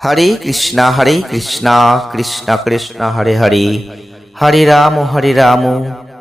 হরে কৃষ্ণা হরে কৃষ্ণা কৃষ্ণা কৃষ্ণ, হরে হরে। হরে রাম হরে রাম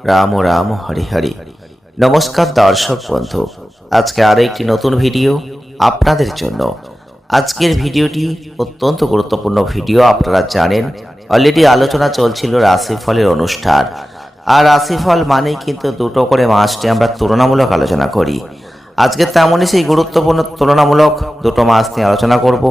রাম রাম, হরে হরে। নমস্কার দর্শক বন্ধু, আজকে আরও একটি নতুন ভিডিও আপনাদের জন্য। আজকের ভিডিওটি অত্যন্ত গুরুত্বপূর্ণ ভিডিও, আপনারা জানেন। অলরেডি আলোচনা চলছিল রাশিফলের অনুষ্ঠান। আর রাশিফল মানেই কিন্তু দুটো করে মাসটি আমরা তুলনামূলক আলোচনা করি। আজকে তেমনই সেই গুরুত্বপূর্ণ তুলনামূলক দুটো মাস নিয়ে আলোচনা করব।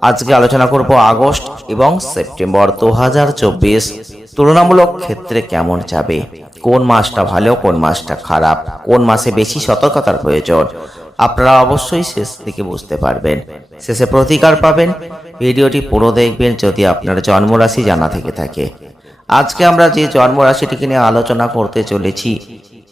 আজকে আলোচনা করব আগস্ট এবং সেপ্টেম্বর দু হাজার চব্বিশ। তুলনামূলক ক্ষেত্রে কেমন যাবে? কোন মাসটা ভালো, কোন মাসটা খারাপ? কোন মাসে বেশি সতর্কতার প্রয়োজন? আপনারা অবশ্যই শেষ থেকে বুঝতে পারবেন। শেষে প্রতিকার পাবেন। ভিডিওটি পুরো দেখবেন যদি আপনার জন্মরাশি জানা থেকে থাকে। আজকে আমরা যে জন্মরাশিটিকে নিয়ে আলোচনা করতে চলেছি,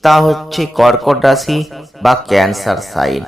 তা হচ্ছে কর্কট রাশি বা ক্যান্সার সাইন।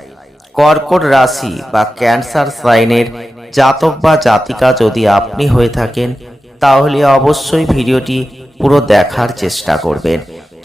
কর্কট রাশি বা ক্যান্সার সাইনের জাতক বা জাতিকা যদি আপনি হয়ে থাকেন, তাহলে অবশ্যই ভিডিওটি পুরো দেখার চেষ্টা করবেন।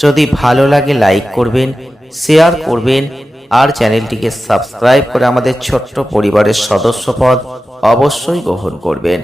যদি ভালো লাগে লাইক করবেন, শেয়ার করবেন, আর চ্যানেলটিকে সাবস্ক্রাইব করে আমাদের ছোট্ট পরিবারের সদস্যপদ অবশ্যই গ্রহণ করবেন।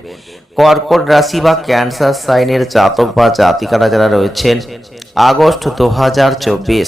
কর্কট রাশি বা ক্যান্সার সাইনের জাতক বা জাতিকারা যারা রয়েছেন, আগস্ট দু হাজার চব্বিশ,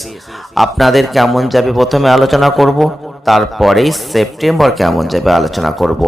আপনাদের কেমন যাবে প্রথমে আলোচনা করব, তারপরেই সেপ্টেম্বর কেমন যাবে আলোচনা করব।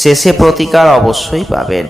শেষে প্রতিকার অবশ্যই পাবেন।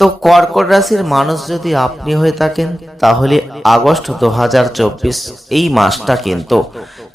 তো কর্কট রাশির মানুষ যদি আপনি হয়ে থাকেন, তাহলে আগস্ট দু হাজার চব্বিশ এই মাসটা কিন্তু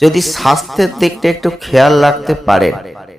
যদি স্বাস্থ্যের দিকটা একটু খেয়াল রাখতে পারেন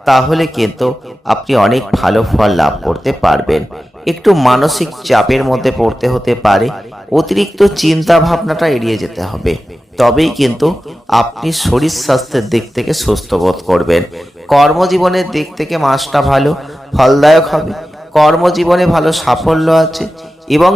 তাহলে কিন্তু আপনি অনেক ভালো ফল লাভ করতে পারবেন। একটু মানসিক চাপের মধ্যে পড়তে হতে পারে। অতিরিক্ত চিন্তা ভাবনাটা এড়িয়ে যেতে হবে। তবেই কিন্তু আপনি শরীর স্বাস্থ্যের দিক থেকে সুস্থ বোধ করবেন। কর্মজীবনের দিক থেকে মাসটা ভালো, ফলদায়ক হবে। কর্মজীবনে ভালো সাফল্য আছে এবং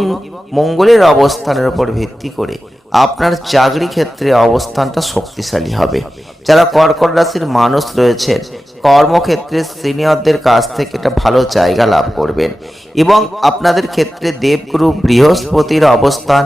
মঙ্গলের অবস্থানের উপর ভিত্তি করে আপনার চাকরি ক্ষেত্রে অবস্থানটা শক্তিশালী হবে। যারা কর্কট রাশির মানুষ রয়েছেন, কর্মক্ষেত্রে সিনিয়রদের কাছ থেকে একটা ভালো জায়গা লাভ করবেন। এবং আপনাদের ক্ষেত্রে দেবগুরু বৃহস্পতির অবস্থান,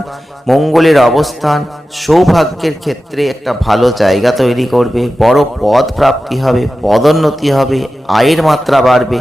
মঙ্গলের অবস্থান, সৌভাগ্যের ক্ষেত্রে একটা ভালো জায়গা তৈরি করবে, বড় পদ প্রাপ্তি হবে, পদোন্নতি হবে, আয়ের মাত্রা বাড়বে।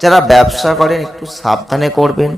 যারা ব্যবসা করেন, একটু সাবধানে করবেন,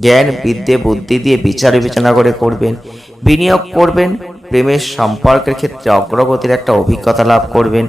জ্ঞান, বিদ্যে, বুদ্ধি দিয়ে বিচার বিবেচনা করে করবেন। বিনিয়োগ করবেন, প্রেমের সম্পর্কের ক্ষেত্রে অগ্রগতির একটা অভিজ্ঞতা লাভ করবেন।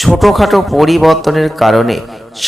ছোটোখাটো পরিবর্তনের কারণে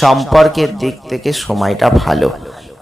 সম্পর্কের দিক থেকে সময়টা ভালো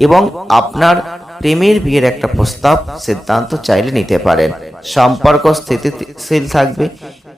এবং আপনার প্রেমের বিয়ের একটা প্রস্তাব, সিদ্ধান্ত চাইলে নিতে পারেন। সম্পর্ক স্থিতিশীল থাকবে,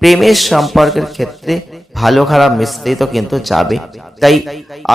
প্রেমের সম্পর্কের ক্ষেত্রে ভালো খারাপ মিশ্রিত কিন্তু যাবে। তাই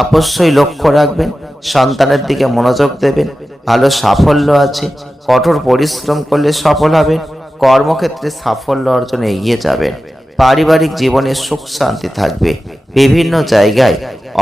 অবশ্যই লক্ষ্য রাখবেন, সন্তানের দিকে মনোযোগ দেবেন, ভালো সাফল্য আছে কঠোর পরিশ্রম করলে সফল হবেন কর্মক্ষেত্রে সাফল্য অর্জনে এগিয়ে যাবেন। পারিবারিক জীবনে সুখ শান্তি থাকবে। বিভিন্ন জায়গায়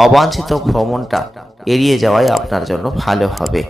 অবাঞ্ছিত ভ্রমণটা এড়িয়ে যাওয়াই আপনার জন্য ভালো হবে।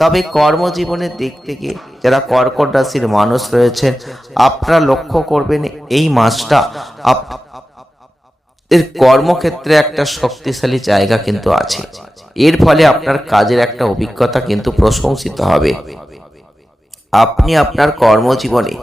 তবে কর্মজীবনের দিক থেকে যারা কর্কট রাশির মানুষ রয়েছেন, আপনারা লক্ষ্য করবেন এই মাসটা এর কর্মক্ষেত্রে একটা শক্তিশালী জায়গা কিন্তু আছে। এর ফলে আপনার কাজের একটা অভিজ্ঞতা কিন্তু প্রশংসিত হবে। আপনি আপনার কর্মজীবনে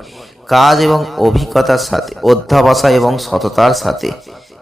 কাজ এবং অভিজ্ঞতার সাথে অধ্যাবসা এবং সততার সাথে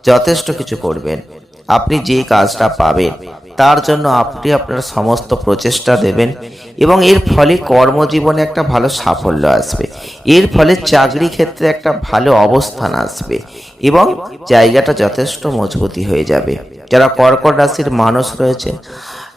যথেষ্ট কিছু করবেন। আপনি যে কাজটা পাবেন, তার জন্য আপনি আপনার সমস্ত প্রচেষ্টা দেবেন এবং এর ফলে কর্মজীবনে একটা ভালো সাফল্য আসবে। এর ফলে চাকরি ক্ষেত্রে একটা ভালো অবস্থান আসবে এবং জায়গাটা যথেষ্ট মজবুতি হয়ে যাবে। যারা কর্কট রাশির মানুষ রয়েছে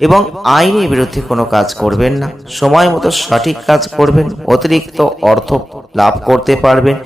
এবং আইনের বিরুদ্ধে কোনো কাজ করবেন না। সময় মতো সঠিক কাজ করবেন, অতিরিক্ত অর্থ লাভ করতে পারবেন।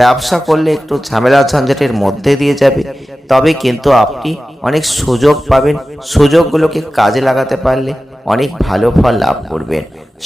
ব্যবসা করলে একটু ঝামেলা ঝঞ্ঝাটের মধ্যে দিয়ে যাবে। তবে কিন্তু আপনি অনেক সুযোগ পাবেন। সুযোগগুলোকে কাজে লাগাতে পারলে অনেক ভালো ফল লাভ করবেন।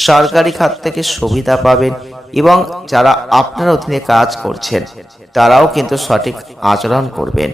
সরকারি খাত থেকে সুবিধা পাবেন এবং যারা আপনার অধীনে কাজ করছেন, তারাও কিন্তু সঠিক আচরণ করবেন।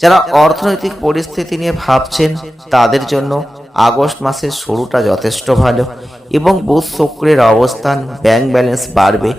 যারা অর্থনৈতিক পরিস্থিতি নিয়ে ভাবছেন, তাদের জন্য আগস্ট মাসের শুরুটা যথেষ্ট ভালো এবং বুধ শুক্রের অবস্থান ব্যাংক ব্যালেন্স বাড়বে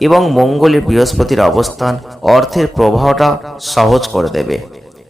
এবং মঙ্গলের বৃহস্পতির অবস্থান অর্থের প্রবাহটা সহজ করে দেবে।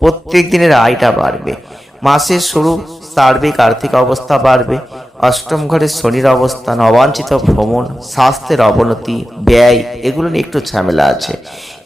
প্রত্যেক দিনের আয়টা বাড়বে। মাসের শুরু সার্বিক আর্থিক অবস্থা বাড়বে, অষ্টম ঘরে শনির অবস্থান, অবাঞ্ছিত ভ্রমণ, স্বাস্থ্যের অবনতি, ব্যয়, এগুলো নিয়ে একটু ঝামেলা আছে।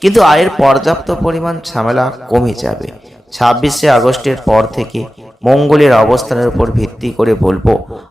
কিন্তু আয়ের পর্যাপ্ত পরিমাণ ঝামেলা কমে যাবে। ছাব্বিশে আগস্টের পর থেকে মঙ্গলের অবস্থানের উপর ভিত্তি করে বলব,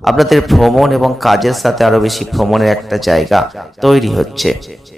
আপনাদের ভ্রমণ এবং কাজের সাথে আরও বেশি ভ্রমণের একটা জায়গা তৈরি হচ্ছে।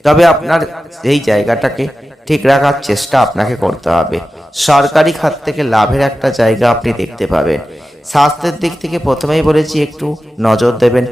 তবে আপনার এই জায়গাটাকে ঠিক রাখার চেষ্টা আপনাকে করতে হবে। সরকারি খাত থেকে লাভের একটা জায়গা আপনি দেখতে পাবেন। স্বাস্থ্যের দিক থেকে প্রথমেই বলেছি, একটু নজর দেবেন।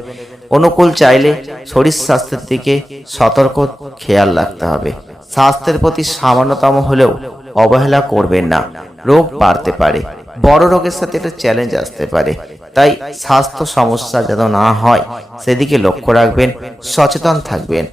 অনুকূল চাইলে শরীর স্বাস্থ্যের দিকে সতর্ক খেয়াল রাখতে হবে। স্বাস্থ্যের প্রতি সামান্যতম হলেও অবহেলা করবেন না। রোগ বাড়তে পারে। বড় রোগের সাথে একটা চ্যালেঞ্জ আসতে পারে। তাই স্বাস্থ্য সমস্যা যেন না হয়, সেদিকে লক্ষ্য রাখবেন, সচেতন থাকবেন।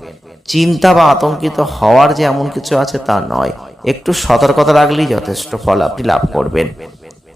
চিন্তা বা আতঙ্কিত হওয়ার যে এমন কিছু আছে তা নয়। একটু সতর্কতা রাখলেই যথেষ্ট ফল আপনি লাভ করবেন।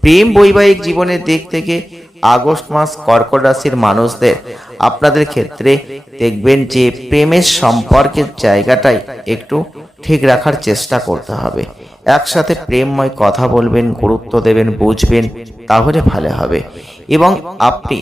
প্রেম বৈবাহিক জীবনের দিক থেকে আগস্ট মাস কর্কট রাশির মানুষদের আপনাদের ক্ষেত্রে দেখবেন যে প্রেমের সম্পর্কের জায়গাটাই একটু ঠিক রাখার চেষ্টা করতে হবে। একসাথে প্রেমময় কথা বলবেন, গুরুত্ব দেবেন, বুঝবেন, তাহলে ভালো হবে। এবং আপনি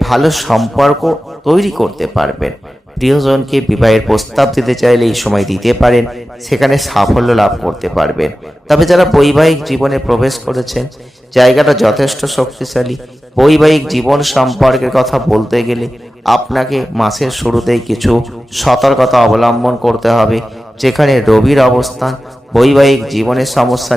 ভালো সম্পর্ক তৈরি করতে পারবেন। প্রিয়জনকে বিবাহের প্রস্তাব দিতে চাইলে এই সময় দিতে পারেন, সেখানে সাফল্য লাভ করতে পারবেন। তবে যারা বৈবাহিক জীবনে প্রবেশ করেছেন, জায়গাটা যথেষ্ট শক্তিশালী। বৈবাহিক জীবন সম্পর্কের কথা বলতে গেলে আপনাকে মাসের শুরুতেই কিছু সতর্কতা অবলম্বন করতে হবে। যেখানে রবির অবস্থান, বৈবাহিক জীবনের সমস্যা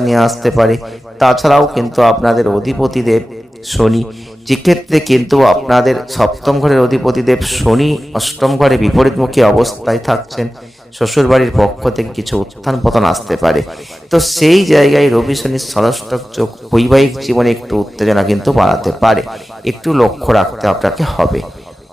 নিয়ে আসতে পারে। তাছাড়াও কিন্তু আপনাদের অধিপতিদেব শনি। যেক্ষেত্রে কিন্তু আপনাদের সপ্তম ঘরের অধিপতিদেব শনি অষ্টম ঘরে বিপরীতমুখী অবস্থায় থাকছেন। শ্বশুরবাড়ির পক্ষ থেকে কিছু উত্থান পতন আসতে পারে। তো সেই জায়গায় রবি শনির ষষ্ঠক যোগ বৈবাহিক জীবনে একটু উত্তেজনা কিন্তু বাড়াতে পারে। একটু লক্ষ্য রাখতে আপনাকে হবে।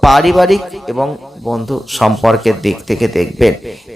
পারিবারিক এবং বন্ধু সম্পর্কের দিক থেকে দেখবেন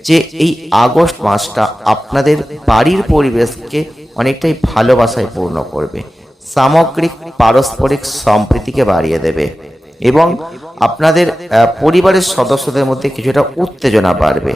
যে এই আগস্ট মাসটা আপনাদের বাড়ির পরিবেশকে অনেকটাই ভালোবাসায় পূর্ণ করবে। সামগ্রিক পারস্পরিক সম্প্রীতিকে বাড়িয়ে দেবে এবং আপনাদের পরিবারের সদস্যদের মধ্যে কিছুটা উত্তেজনা বাড়বে।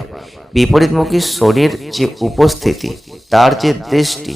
বিপরীতমুখী শরীর যে উপস্থিতি, তার যে দৃষ্টি,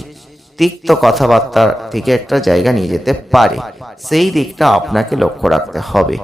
তিক্ত কথাবার্তার থেকে একটা জায়গা নিয়ে যেতে পারে। সেই দিকটা আপনাকে লক্ষ্য রাখতে হবে।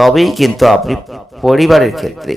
তবেই কিন্তু আপনি পরিবারের ক্ষেত্রে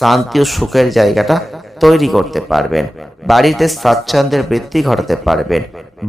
শান্তি ও সুখের জায়গাটা তৈরি করতে পারবেন। বাড়িতে স্বাচ্ছন্দ্যের বৃদ্ধি ঘটাতে পারবেন।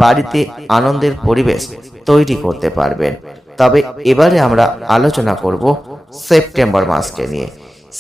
বাড়িতে আনন্দের পরিবেশ তৈরি করতে পারবেন। তবে এবারে আমরা আলোচনা করব সেপ্টেম্বর মাসকে নিয়ে।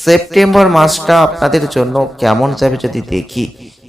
সেপ্টেম্বর মাসটা আপনাদের জন্য কেমন যাবে যদি দেখি,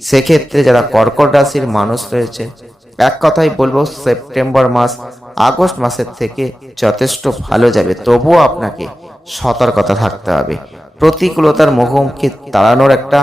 সেক্ষেত্রে যারা কর্কট রাশির মানুষ রয়েছে এক কথাই বলব, সেপ্টেম্বর মাস আগস্ট মাসের থেকে যথেষ্ট ভালো যাবে। তবুও আপনাকে সতর্কতা থাকতে হবে। প্রতিকূলতার মুখোমুখি দাঁড়ানোর একটা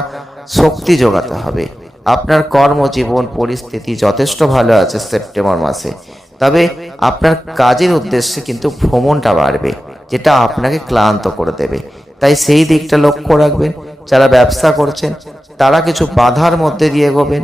শক্তি যোগাতে হবে। আপনার কর্মজীবন, পরিস্থিতি যথেষ্ট ভালো আছে সেপ্টেম্বর মাসে। তবে আপনার কাজের উদ্দেশ্যে কিন্তু ভ্রমণটা বাড়বে, যেটা আপনাকে ক্লান্ত করে দেবে। তাই সেই দিকটা লক্ষ্য রাখবেন। যারা ব্যবসা করছেন, তারা কিছু বাধার মধ্যে দিয়ে এগোবেন।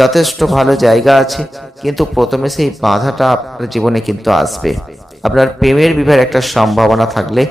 যথেষ্ট ভালো জায়গা আছে, কিন্তু প্রথমে সেই বাধাটা আপনার জীবনে কিন্তু আসবে। আপনার প্রেমের বিবাহের একটা সম্ভাবনা থাকলে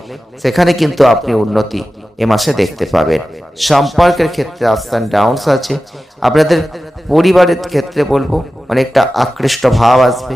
সেখানে কিন্তু আপনি উন্নতি এ মাসে দেখতে পাবেন। সম্পর্কের ক্ষেত্রে আপস অ্যান্ড ডাউনস আছে। আপনাদের পরিবারের ক্ষেত্রে বলব, অনেকটা আকৃষ্ট ভাব আসবে।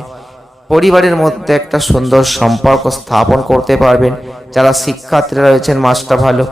পরিবারের মধ্যে একটা সুন্দর সম্পর্ক স্থাপন করতে পারবেন। যারা শিক্ষার্থীরা রয়েছেন, মাস্টার ভালো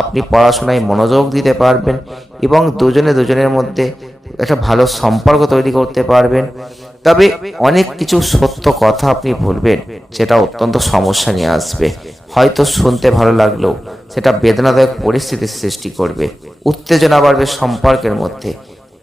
আপনি পড়াশোনায় মনোযোগ দিতে পারবেন এবং দুজনে দুজনের মধ্যে একটা ভালো সম্পর্ক তৈরি করতে পারবেন। তবে অনেক কিছু সত্য কথা আপনি বলবেন সেটা অত্যন্ত সমস্যা নিয়ে আসবে। হয়তো শুনতে ভালো লাগলেও সেটা বেদনাদায়ক পরিস্থিতির সৃষ্টি করবে, উত্তেজনা বাড়বে সম্পর্কের মধ্যে।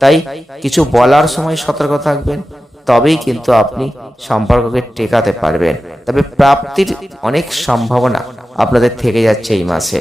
তাই কিছু বলার সময় সতর্ক থাকবেন তবেই কিন্তু আপনি সম্পর্ককে টেকাতে পারবেন। তবে প্রাপ্তির অনেক সম্ভাবনা আপনাদের থেকে যাচ্ছে এই মাসে।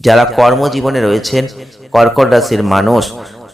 যারা কর্মজীবনে রয়েছেন, কর্কট রাশির মানুষ,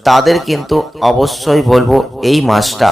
তাদের কিন্তু অবশ্যই বলব এই মাসটা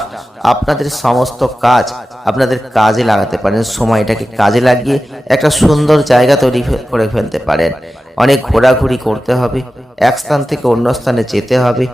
আপনাদের সমস্ত কাজ আপনাদের কাজে লাগাতে পারেন। সময়টাকে কাজে লাগিয়ে একটা সুন্দর জায়গা তৈরি করে ফেলতে পারেন। অনেক ঘোরাঘুরি করতে হবে, এক স্থান থেকে অন্য স্থানে যেতে হবে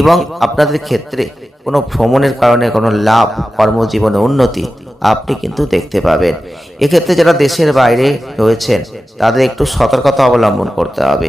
এবং আপনাদের ক্ষেত্রে কোনো ভ্রমণের কারণে কোনো লাভ, কর্মজীবনে উন্নতি আপনি কিন্তু দেখতে পাবেন। এক্ষেত্রে যারা দেশের বাইরে রয়েছেন, তাদের একটু সতর্কতা অবলম্বন করতে হবে।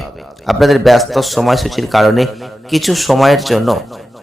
আপনাদের ব্যস্ত সময়সূচির কারণে কিছু সময়ের জন্য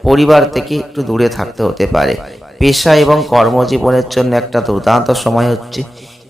পরিবার থেকে একটু দূরে থাকতে হতে পারে। পেশা এবং কর্মজীবনের জন্য একটা দুর্দান্ত সময় হচ্ছে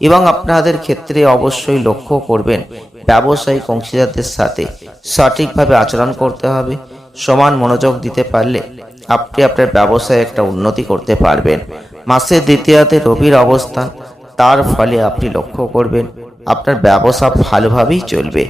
এবং আপনাদের ক্ষেত্রে অবশ্যই লক্ষ্য করবেন, ব্যবসায়িক অংশীদারদের সাথে সঠিকভাবে আচরণ করতে হবে, সমান মনোযোগ দিতে পারলে আপনি আপনার ব্যবসায় একটা উন্নতি করতে পারবেন। মাসের দ্বিতীয়াতে রবির অবস্থান তার ফলে আপনি লক্ষ্য করবেন আপনার ব্যবসা ভালোভাবেই চলবে।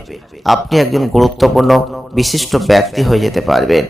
আপনি একজন গুরুত্বপূর্ণ, বিশিষ্ট ব্যক্তি হয়ে যেতে পারবেন।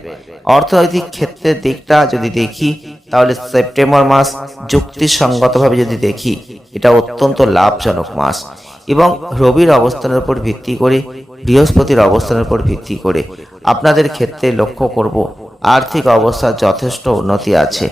অর্থনৈতিক ক্ষেত্রের দিকটা যদি দেখি, তাহলে সেপ্টেম্বর মাস যুক্তিসঙ্গতভাবে যদি দেখি, এটা অত্যন্ত লাভজনক মাস। এবং রবির অবস্থানের উপর ভিত্তি করে, বৃহস্পতির অবস্থানের উপর ভিত্তি করে আপনাদের ক্ষেত্রে লক্ষ্য করব, আর্থিক অবস্থার যথেষ্ট উন্নতি আছে।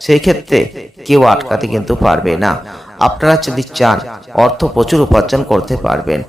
সেই ক্ষেত্রে কেউ আটকাতে কিন্তু পারবে না। আপনারা যদি চান, অর্থ প্রচুর উপার্জন করতে পারবেন।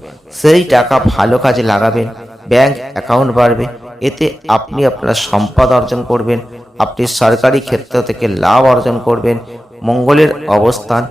সেই টাকা ভালো কাজে লাগাবেন, ব্যাংক অ্যাকাউন্ট বাড়বে এতে আপনি আপনার সম্পদ অর্জন করবেন, আপনি সরকারি ক্ষেত্র থেকে লাভ অর্জন করবেন, মঙ্গলের অবস্থান,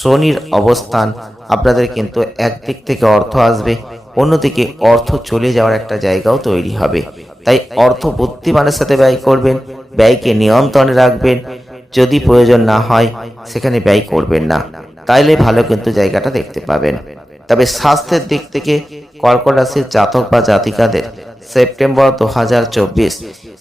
শনির অবস্থান, আপনাদের কিন্তু একদিক থেকে অর্থ আসবে, অন্যদিকে অর্থ চলে যাওয়ার একটা জায়গাও তৈরি হবে। তাই অর্থ বুদ্ধিমানের সাথে ব্যয় করবেন, ব্যয়কে নিয়ন্ত্রণে রাখবেন, যদি প্রয়োজন না হয় সেখানে ব্যয় করবেন না। তাইলে ভালো কিন্তু জায়গাটা দেখতে পাবেন। তবে স্বাস্থ্যের দিক থেকে কর্কট রাশির জাতক বা জাতিকাদের সেপ্টেম্বর দু হাজার চব্বিশ।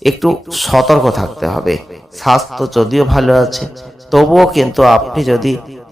একটু সতর্ক থাকতে হবে। স্বাস্থ্য যদিও ভালো আছে, তবুও কিন্তু আপনি যদি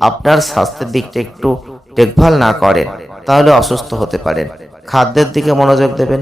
আপনার স্বাস্থ্যের দিকটা একটু দেখভাল না করেন, তাহলে অসুস্থ হতে পারেন। খাদ্যের দিকে মনোযোগ দেবেন,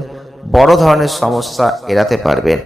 বড় ধরনের সমস্যা এড়াতে পারবেন।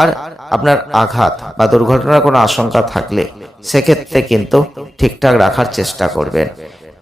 আর আপনার আঘাত বা দুর্ঘটনার কোনো আশঙ্কা থাকলে সেক্ষেত্রে কিন্তু ঠিকঠাক রাখার চেষ্টা করবেন।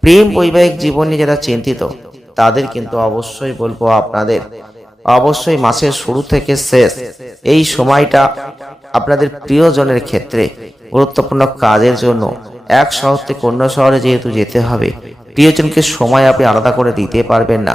প্রেম, বৈবাহিক জীবন যারা চিন্তিত, তাদের কিন্তু অবশ্যই বলব আপনাদের অবশ্যই মাসের শুরু থেকে শেষ। এই সময়টা আপনাদের প্রিয়জনের ক্ষেত্রে গুরুত্বপূর্ণ কাজের জন্য। এক শহর থেকে অন্য শহরে যেহেতু যেতে হবে, প্রিয়জনকে সময় আপনি আলাদা করে দিতে পারবেন না।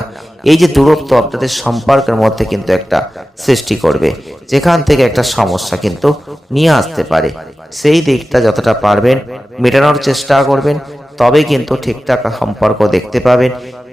এই যে দূরত্ব আপনাদের সম্পর্কের মধ্যে কিন্তু একটা সৃষ্টি করবে, যেখান থেকে একটা সমস্যা কিন্তু নিয়ে আসতে পারে। সেই দিকটা যতটা পারবেন মেটানোর চেষ্টা করবেন তবে কিন্তু ঠিকঠাক সম্পর্ক দেখতে পাবেন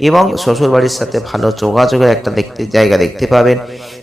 এবং শ্বশুরবাড়ির সাথে ভালো যোগাযোগের একটা দেখতে, জায়গা দেখতে পাবেন।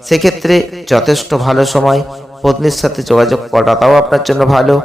সেক্ষেত্রে যথেষ্ট ভালো সময়। পত্নীর সাথে যোগাযোগ করাটাও আপনার জন্য ভালো।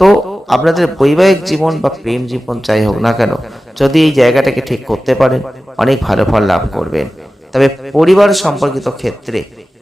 তো আপনাদের বৈবাহিক জীবন বা প্রেম জীবন যাই হোক না কেন, যদি এই জায়গাটাকে ঠিক করতে পারেন, অনেক ভালো ফল লাভ করবেন। তবে পরিবার সম্পর্কিত ক্ষেত্রে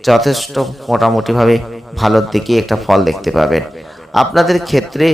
যথেষ্ট মোটামুটিভাবে ভালোর দিকে একটা ফল দেখতে পাবেন। আপনাদের ক্ষেত্রে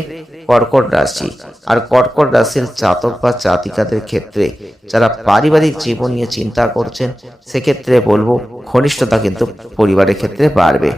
কর্কট রাশি। আর কর্কট রাশির জাতক বা জাতিকাদের ক্ষেত্রে যারা পারিবারিক জীবন নিয়ে চিন্তা করছেন, সেক্ষেত্রে বলব ঘনিষ্ঠতা কিন্তু পরিবারের ক্ষেত্রে বাড়বে।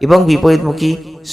এবং বিপরীতমুখী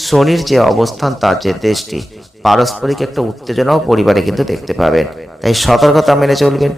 শনির যে অবস্থান, তার যে দেশটি পারস্পরিক একটা উত্তেজনাও পরিবারে কিন্তু দেখতে পাবেন। তাই সতর্কতা মেনে চলবেন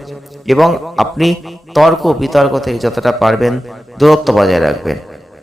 এবং আপনি তর্ক বিতর্ক থেকে যতটা পারবেন দূরত্ব বজায় রাখবেন।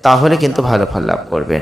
তাহলে কিন্তু ভালো ফল লাভ করবেন।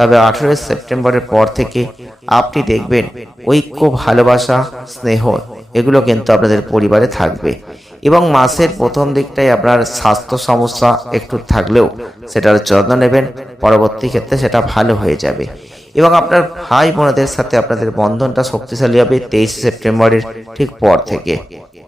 তবে আঠেরোই সেপ্টেম্বরের পর থেকে আপনি দেখবেন ঐক্য, ভালোবাসা, স্নেহ, এগুলো কিন্তু আপনাদের পরিবারে থাকবে। এবং মাসের প্রথম দিকটাই আপনার স্বাস্থ্য সমস্যা একটু থাকলেও সেটার যত্ন নেবেন, পরবর্তী ক্ষেত্রে সেটা ভালো হয়ে যাবে। এবং আপনার ভাই বোনদের সাথে আপনাদের বন্ধনটা শক্তিশালী হবে তেইশে সেপ্টেম্বরের ঠিক পর থেকে।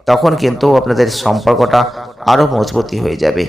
তখন কিন্তু আপনাদের সম্পর্কটা আরও মজবুতি হয়ে যাবে।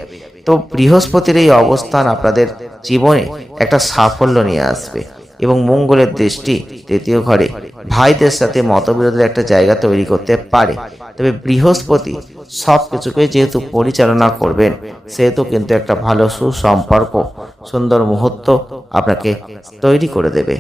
তো বৃহস্পতির এই অবস্থান আপনাদের জীবনে একটা সাফল্য নিয়ে আসবে এবং মঙ্গলের দৃষ্টি তৃতীয় ঘরে ভাইদের সাথে মতবিরোধের একটা জায়গা তৈরি করতে পারে। তবে বৃহস্পতি সব কিছুকে যেহেতু পরিচালনা করবেন, সেহেতু কিন্তু একটা ভালো সুসম্পর্ক, সুন্দর মুহূর্ত আপনাকে তৈরি করে দেবে।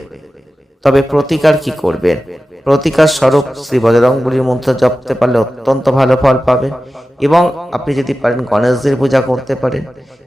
তবে প্রতিকার কি করবেন? প্রতিকার স্বরূপ শ্রী বজরংবলীর মন্ত্র জপতে পারলে অত্যন্ত ভালো ফল পাবে। এবং আপনি যদি পারেন গণেশজির পূজা করতে পারেন।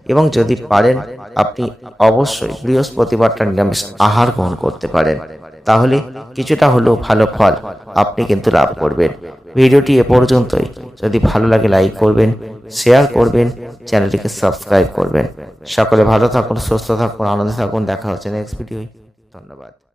এবং যদি পারেন, আপনি অবশ্যই বৃহস্পতিবারটা নিরামিষ আহার গ্রহণ করতে পারেন। তাহলে কিছুটা হলেও ভালো ফল আপনি কিন্তু লাভ করবেন। ভিডিওটি এ পর্যন্তই। যদি ভালো লাগে লাইক করবেন, শেয়ার করবেন, চ্যানেলটিকে সাবস্ক্রাইব করবেন। সকলে ভালো থাকুন, সুস্থ থাকুন, আনন্দে থাকুন। দেখা হচ্ছে নেক্সট ভিডিওয় ধন্যবাদ।